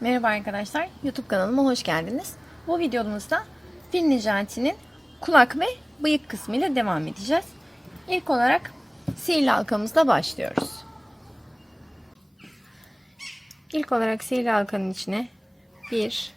Merhaba arkadaşlar, YouTube kanalıma hoş geldiniz. Bu videomuzda Fil Necati'nin kulak ve bıyık kısmıyla devam edeceğiz. İlk olarak sihirli halkamızla başlıyoruz. İlk olarak sihirli halkanın içine 1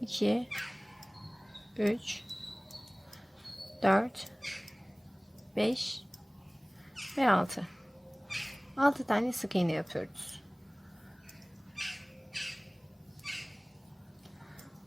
2 3 4 5 ve 6 6 tane sık iğne yapıyoruz.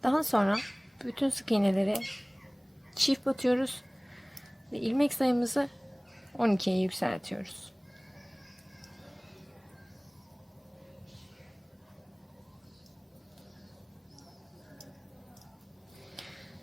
Daha sonra bütün sık iğneleri çift batıyoruz ve ilmek sayımızı 12'ye yükseltiyoruz.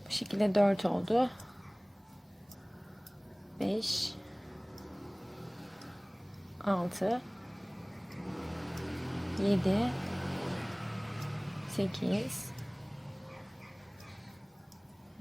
Bu şekilde 4 oldu. 5 6 7 8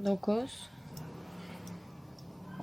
9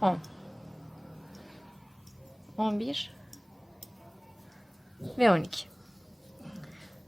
10 11 ve 12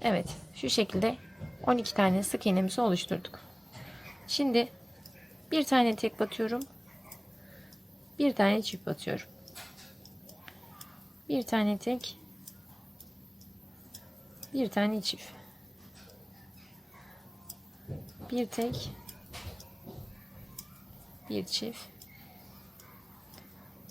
Evet şu şekilde 12 tane sık iğnemizi oluşturduk. Şimdi bir tane tek batıyorum. Bir tane çift batıyorum. Bir tane tek. Bir tane çift. Bir tek bir çift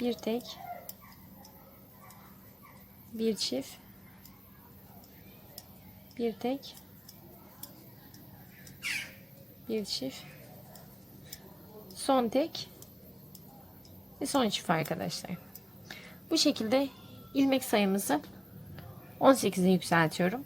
bir tek bir çift bir tek bir çift son tek ve son çift arkadaşlar bu şekilde ilmek sayımızı 18'e yükseltiyorum.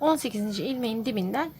18. ilmeğin dibinden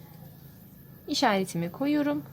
işaretimi koyuyorum.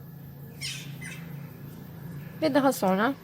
Ve daha sonra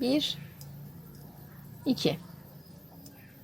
1 2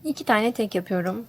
2 tane tek yapıyorum.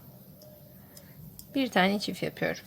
Bir tane çift yapıyorum.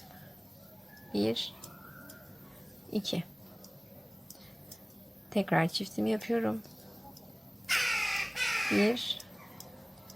1 2 Tekrar çiftimi yapıyorum. 1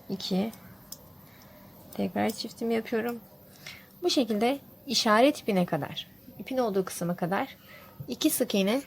2 tekrar çiftimi yapıyorum. Bu şekilde işaret ipine kadar, ipin olduğu kısma kadar iki sık iğne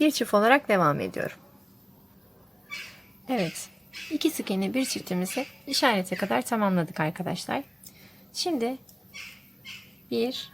bir çift olarak devam ediyorum. Evet, iki sık iğne bir çiftimizi işarete kadar tamamladık arkadaşlar. Şimdi 1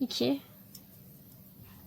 2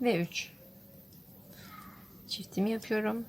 ve 3 çiftimi yapıyorum.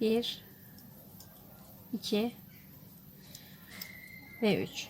1 2 ve 3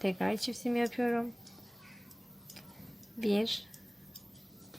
tekrar çiftimi yapıyorum 1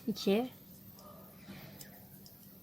2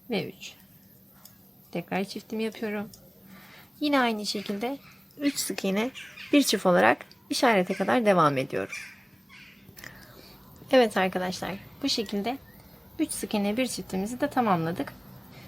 ve 3 tekrar çiftimi yapıyorum. Yine aynı şekilde 3 sık iğne bir çift olarak işarete kadar devam ediyorum. Evet arkadaşlar bu şekilde 3 sık iğne bir çiftimizi de tamamladık.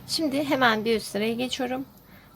Şimdi hemen bir üst sıraya geçiyorum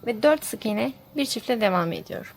ve 4 sık iğne bir çiftle devam ediyorum.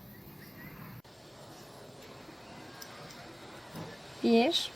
1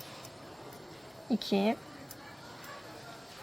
2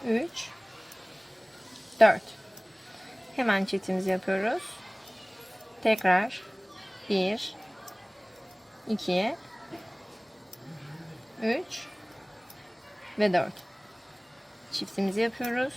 3 4 Hemen çiftimizi yapıyoruz. Tekrar 1 2 3 ve 4 çiftimizi yapıyoruz.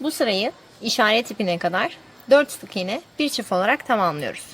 Bu sırayı işaret ipine kadar 4 sık iğne bir çift olarak tamamlıyoruz.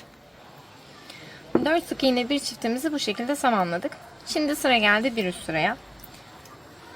4 sık iğne bir çiftimizi bu şekilde tamamladık. Şimdi sıra geldi bir üst sıraya.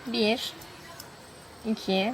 1 2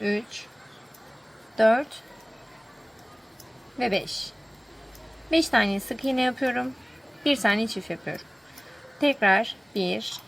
3 4 ve 5 5 tane sık iğne yapıyorum. Bir tane çift yapıyorum. Tekrar 1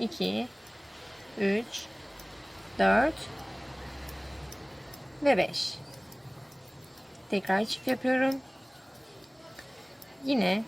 2 3 4 ve 5 tekrar çift yapıyorum yine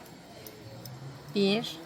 1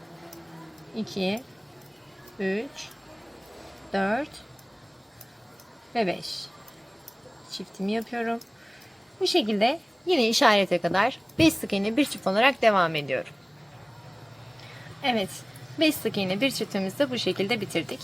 2 3 4 ve 5 çiftimi yapıyorum. Bu şekilde yine işarete kadar 5 sık iğne bir çift olarak devam ediyorum. Evet 5 sık iğne bir çiftimizi de bu şekilde bitirdik.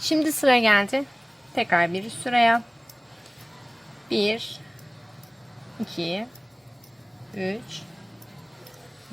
Şimdi sıra geldi tekrar bir sıraya. 1 2 3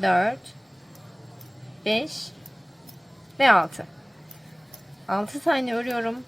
4 5 ve 6 6 tane örüyorum.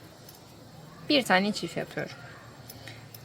Bir tane çift yapıyorum.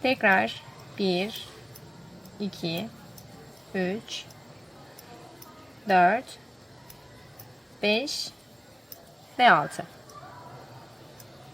Tekrar 1 2 3 4 5 ve 6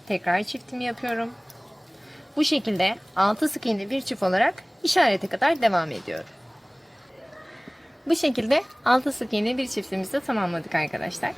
tekrar çiftimi yapıyorum. Bu şekilde 6 sık iğne bir çift olarak işarete kadar devam ediyorum. Bu şekilde 6 sık iğne bir çiftimizi de tamamladık arkadaşlar.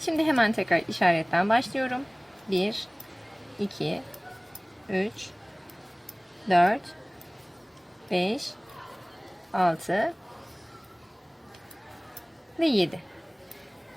Şimdi hemen tekrar işaretten başlıyorum. 1 2 3 4 5 6 ve 7.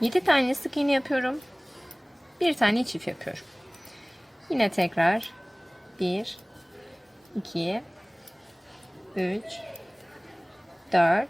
7 tane sık iğne yapıyorum. Bir tane çift yapıyorum. Yine tekrar 1 2 3 4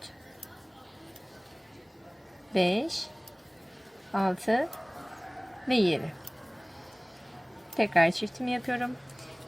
5 6 ve 7. Tekrar çiftimi yapıyorum.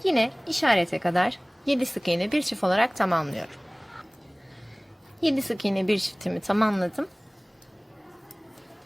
Yine işarete kadar 7 sık iğne bir çift olarak tamamlıyorum. 7 sık iğne bir çiftimi tamamladım.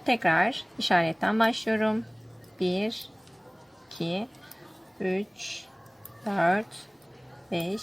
Tekrar işaretten başlıyorum. 1 2 3 4 5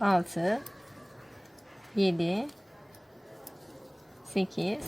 6 7 8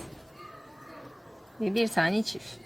ve bir tane çift.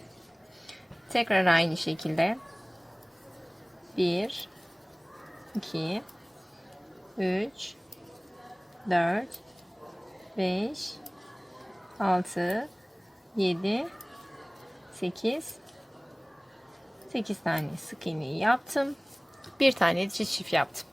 Tekrar aynı şekilde 1 2 3 4 5 6 7 8 8 tane sık iğneyi yaptım. Bir tane de çift yaptım.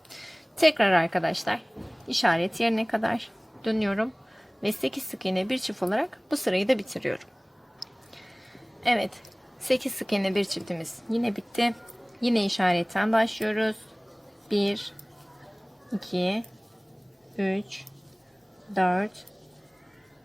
Tekrar arkadaşlar işaret yerine kadar dönüyorum ve 8 sık iğne bir çift olarak bu sırayı da bitiriyorum. Evet 8 sık iğne bir çiftimiz yine bitti. Yine işaretten başlıyoruz. 1 2 3 4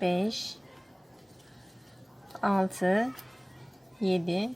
5 6 7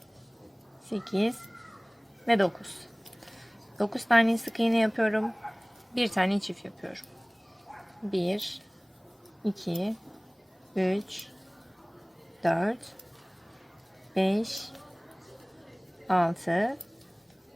8 ve 9 9 tane sık iğne yapıyorum. Bir tane çift yapıyorum. 1 2 3 4 5 6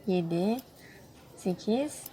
7 8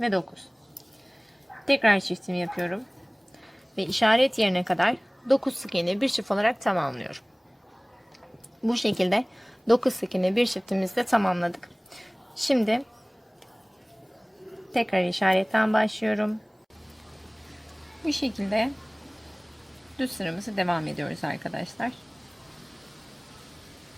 ve 9 tekrar çiftimi yapıyorum ve işaret yerine kadar 9 sık iğne bir çift olarak tamamlıyorum bu şekilde 9 sık iğne bir çiftimizde tamamladık. Şimdi tekrar işaretten başlıyorum. Bu şekilde düz sıramızı devam ediyoruz arkadaşlar.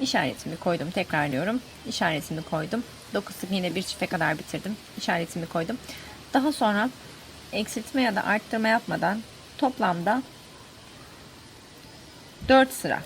İşaretimi koydum. Tekrarlıyorum. İşaretimi koydum. 9 sık iğne bir çifte kadar bitirdim. İşaretimi koydum. Daha sonra eksiltme ya da arttırma yapmadan toplamda 4 sıra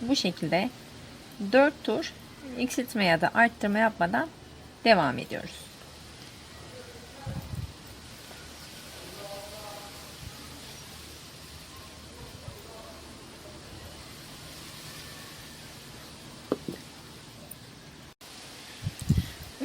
bu şekilde 4 tur eksiltme ya da arttırma yapmadan devam ediyoruz.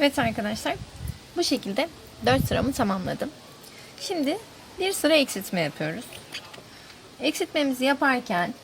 Evet arkadaşlar bu şekilde 4 sıramı tamamladım. Şimdi bir sıra eksiltme yapıyoruz. Eksiltmemizi yaparken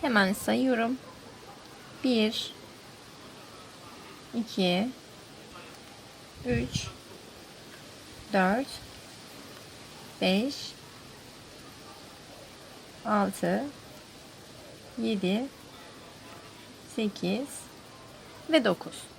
Hemen sayıyorum. 1 2 3 4 5 6 7 8 ve 9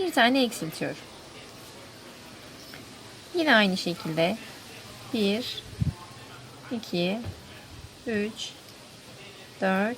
bir tane eksiltiyorum yine aynı şekilde. 1 2 3 4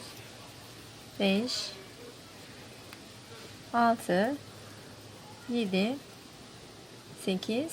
5 6 7 8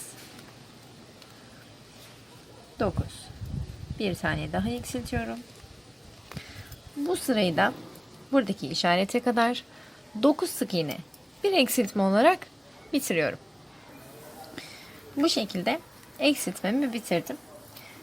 9 bir tane daha eksiltiyorum. Bu sırayı da buradaki işarete kadar 9 sık iğne bir eksiltme olarak bitiriyorum. Bu şekilde eksiltmemi bitirdim.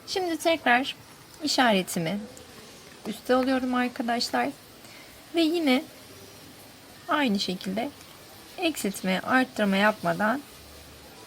Şimdi tekrar işaretimi üste alıyorum arkadaşlar. Ve yine aynı şekilde eksiltme, arttırma yapmadan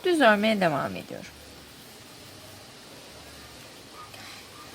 düz örmeye devam ediyorum.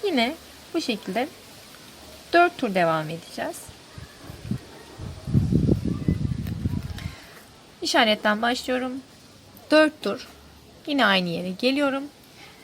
Yine bu şekilde 4 tur devam edeceğiz. İşaretten başlıyorum. 4 tur yine aynı yere geliyorum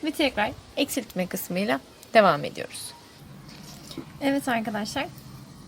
ve tekrar eksiltme kısmıyla devam ediyoruz. Evet arkadaşlar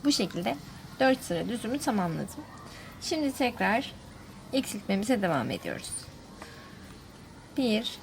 bu şekilde 4 sıra düzümü tamamladım. Şimdi tekrar eksiltmemize devam ediyoruz. 1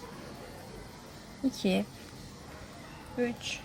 2 3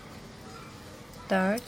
4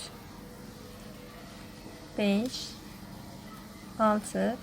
5 6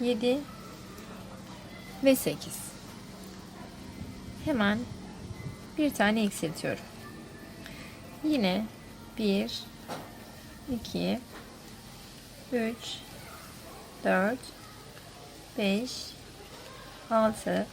7 ve 8 hemen bir tane eksiltiyorum. Yine 1 2 3 4 5 6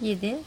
7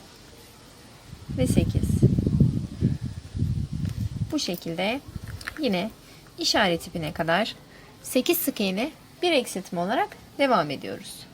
ve 8 bu şekilde yine işaret ipine kadar 8 sık iğne bir eksiltme olarak devam ediyoruz.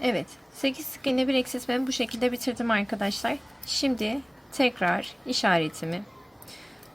Evet 8 sık iğne bir eksiltmemi bu şekilde bitirdim arkadaşlar. Şimdi tekrar işaretimi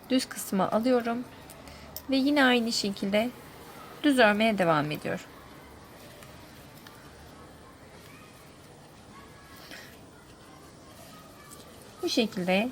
düz kısma alıyorum ve yine aynı şekilde düz örmeye devam ediyorum. Bu şekilde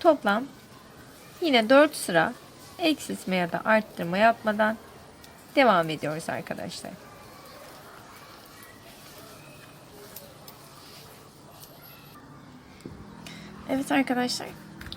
toplam yine 4 sıra eksiltme ya da arttırma yapmadan devam ediyoruz arkadaşlar. Evet arkadaşlar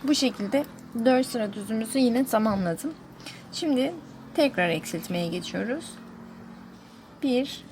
bu şekilde 4 sıra düzümüzü yine tamamladım. Şimdi tekrar eksiltmeye geçiyoruz. 1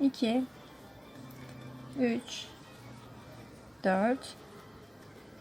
2 3 4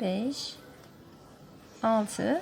5 6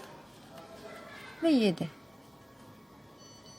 ve 7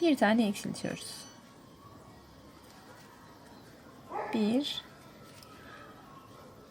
bir tane eksiltiyoruz 1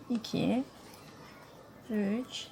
2 3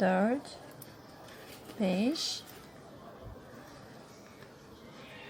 4 5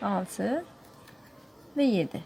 6 ve 7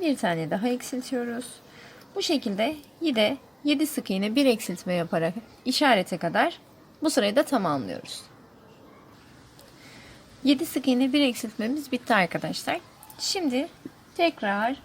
bir tane daha eksiltiyoruz bu şekilde yine 7 sık iğne bir eksiltme yaparak işarete kadar bu sırayı da tamamlıyoruz. 7 sık iğne bir eksiltmemiz bitti arkadaşlar. Şimdi tekrar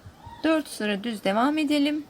4 sıra düz devam edelim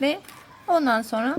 ve ondan sonra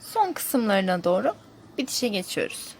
son kısımlarına doğru bitişe geçiyoruz.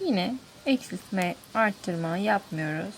Yine eksiltme, arttırma yapmıyoruz.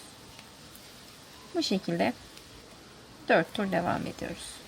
Bu şekilde 4 tur devam ediyoruz.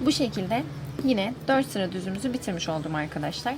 Bu şekilde yine 4 sıra düzümüzü bitirmiş oldum arkadaşlar.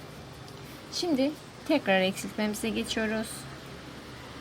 Şimdi tekrar eksiltmemize geçiyoruz.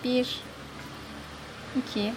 1 2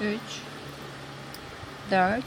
3 4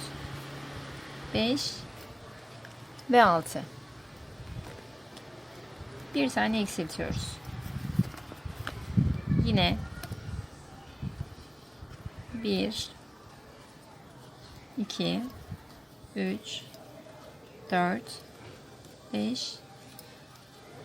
5 ve 6 bir tane eksiltiyoruz. Yine 1 2 3 4 5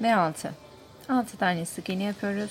ve 6 6 tane sık iğne yapıyoruz.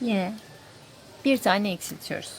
Yine bir tane eksiltiyoruz.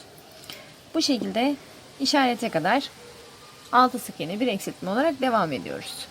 Bu şekilde işarete kadar 6 sık iğne bir eksiltme olarak devam ediyoruz.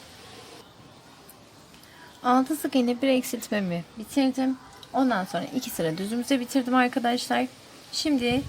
6 sık iğne bir eksiltmemi bitirdim. Ondan sonra 2 sıra düzümüze bitirdim arkadaşlar. Şimdi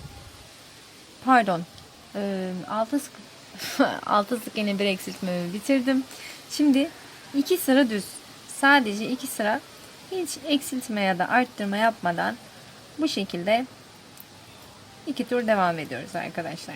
pardon 6 sık 6 sık iğne bir eksiltmemi bitirdim. Şimdi 2 sıra düz. Sadece 2 sıra hiç eksiltme ya da arttırma yapmadan bu şekilde 2 tur devam ediyoruz arkadaşlar.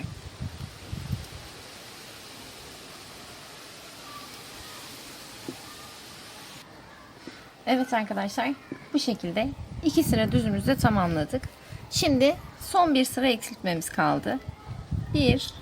Evet arkadaşlar bu şekilde iki sıra düzümüzü de tamamladık. Şimdi son bir sıra eksiltmemiz kaldı. 1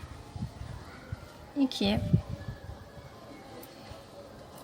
2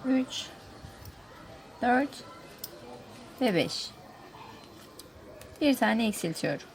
3 4 ve 5 bir tane eksiltiyorum.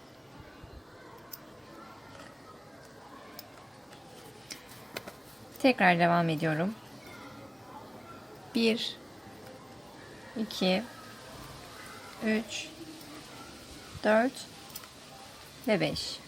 Tekrar devam ediyorum. 1 2 3 4 ve 5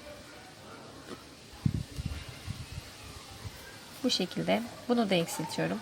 Bu şekilde bunu da eksiltiyorum.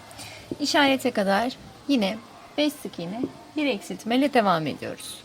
İşarete kadar yine 5 sık iğne bir eksiltmeyle devam ediyoruz.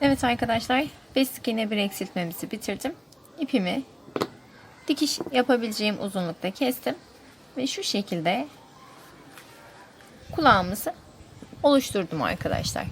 Evet arkadaşlar 5 sık iğne bir eksiltmemizi bitirdim. İpimi dikiş yapabileceğim uzunlukta kestim. Ve şu şekilde kulağımızı oluşturdum arkadaşlar.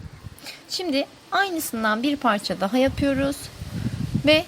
Şimdi aynısından bir parça daha yapıyoruz. Ve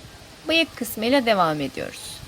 bıyık kısmıyla devam ediyoruz.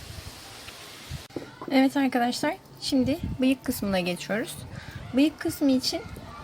Evet arkadaşlar şimdi bıyık kısmına geçiyoruz. Bıyık kısmı için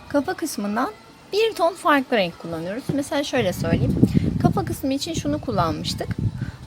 kafa kısmından bir ton farklı renk kullanıyoruz. Mesela şöyle söyleyeyim. Kafa kısmı için şunu kullanmıştık.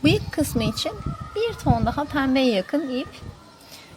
Bıyık kısmı için bir ton daha pembeye yakın ip.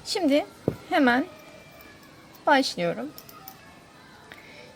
Şimdi hemen başlıyorum.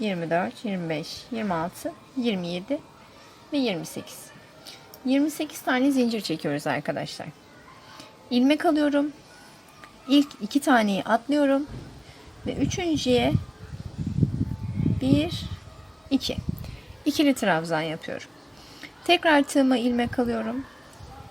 24, 25, 26, 27 ve 28. 28 tane zincir çekiyoruz arkadaşlar. İlmek alıyorum. İlk iki taneyi atlıyorum ve üçüncüye 1 2 ikili trabzan yapıyorum. Tekrar tığıma ilmek alıyorum.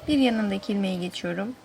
Bir yanındaki ilmeği geçiyorum.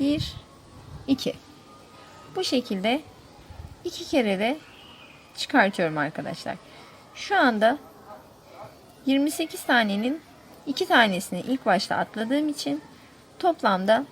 1 2 Bu şekilde iki kere de çıkartıyorum arkadaşlar. Şu anda 28 tanenin 2 tanesini ilk başta atladığım için toplamda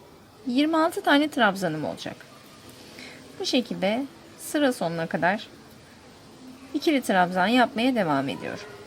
26 tane trabzanım olacak. Bu şekilde sıra sonuna kadar ikili trabzan yapmaya devam ediyorum.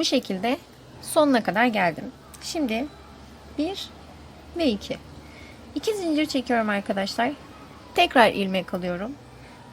Bu şekilde sonuna kadar geldim. Şimdi 1 ve 2. 2 zincir çekiyorum arkadaşlar. Tekrar ilmek alıyorum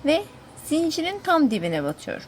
ve zincirin tam dibine batıyorum.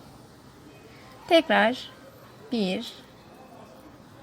Tekrar 1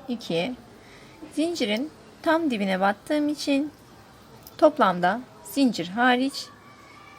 2 zincirin tam dibine battığım için toplamda zincir hariç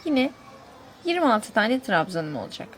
yine 26 tane trabzanım olacak.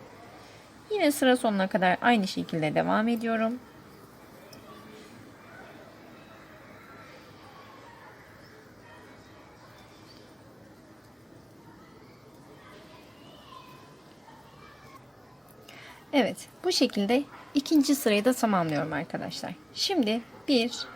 Yine sıra sonuna kadar aynı şekilde devam ediyorum. Evet, bu şekilde ikinci sırayı da tamamlıyorum arkadaşlar. Şimdi 1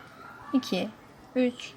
2 3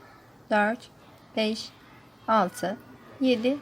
4 5 6 7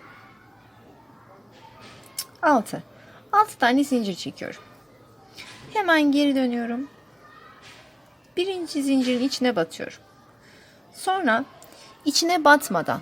6 6 tane zincir çekiyorum. Hemen geri dönüyorum. Birinci zincirin içine batıyorum. Sonra içine batmadan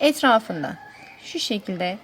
etrafında şu şekilde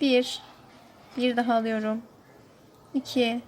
bir bir daha alıyorum. 2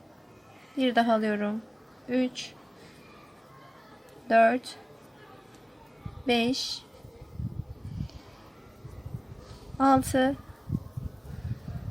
bir daha alıyorum. 3 4 5 6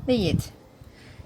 ve 7.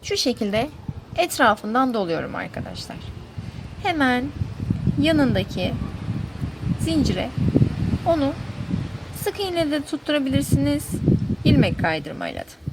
Şu şekilde etrafından doluyorum arkadaşlar. Hemen yanındaki zincire onu sık iğne de tutturabilirsiniz. ilmek kaydırmayla da.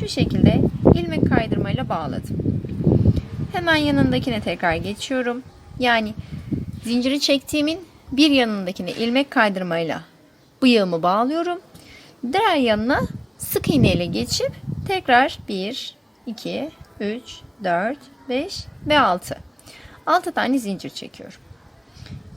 Şu şekilde ilmek kaydırmayla bağladım. Hemen yanındakine tekrar geçiyorum. Yani zinciri çektiğimin bir yanındakine ilmek kaydırmayla bıyığımı bağlıyorum. Diğer yanına sık iğne ile geçip tekrar 1, 2, 3, 4, 5 ve 6. 6 tane zincir çekiyorum.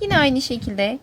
Yine aynı şekilde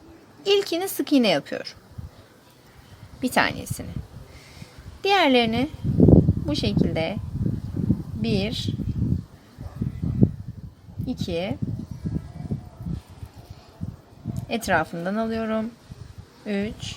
ilkini sık iğne yapıyorum. Bir tanesini. Diğerlerini bu şekilde 1 2 etrafından alıyorum. 3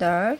4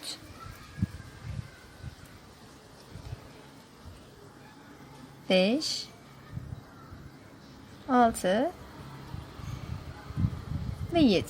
5 6 ve 7.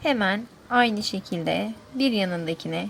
Hemen aynı şekilde bir yanındakine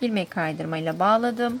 ilmek kaydırmayla bağladım.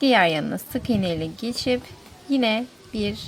Diğer yanına sık iğne ile geçip yine 1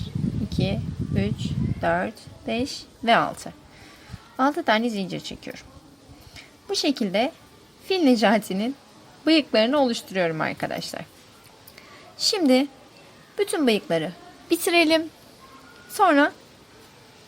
2 3 4 5 ve 6. 6 tane zincir çekiyorum. Bu şekilde fil Necati'nin bıyıklarını oluşturuyorum arkadaşlar. Şimdi bütün bıyıkları bitirelim. Sonra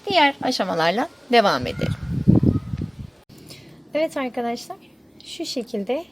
diğer aşamalarla devam edelim. Evet arkadaşlar şu şekilde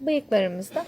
bıyıklarımızı da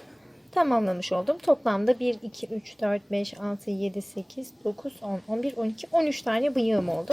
tamamlamış oldum. Toplamda 1, 2, 3, 4, 5, 6, 7, 8, 9, 10, 11, 12, 13 tane bıyığım oldu.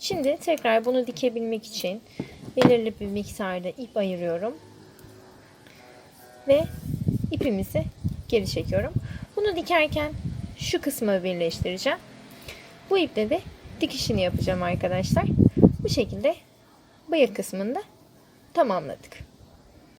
Şimdi tekrar bunu dikebilmek için belirli bir miktarda ip ayırıyorum. Ve ipimizi geri çekiyorum. Bunu dikerken şu kısmı birleştireceğim. Bu iple de dikişini yapacağım arkadaşlar. Bu şekilde bıyık kısmını da tamamladık.